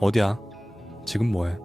어디야? 지금 뭐해?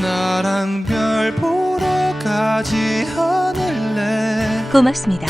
나랑 별 보러 가지 않을래 고맙습니다.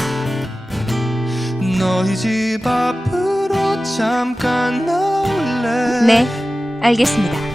너희 집 앞으로 잠깐 나올래 네, 알겠습니다.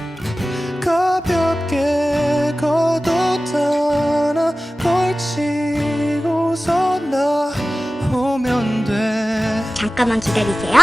잠깐만 기다리세요.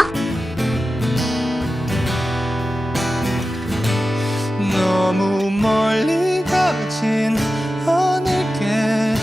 너무 멀리 가진 않을게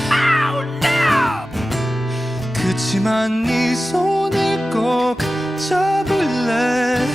그치만 네 손을 꼭 잡을래?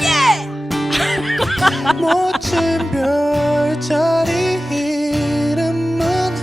멋진 별자리 이름은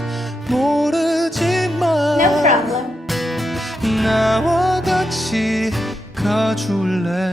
모르지만 나와 가줄래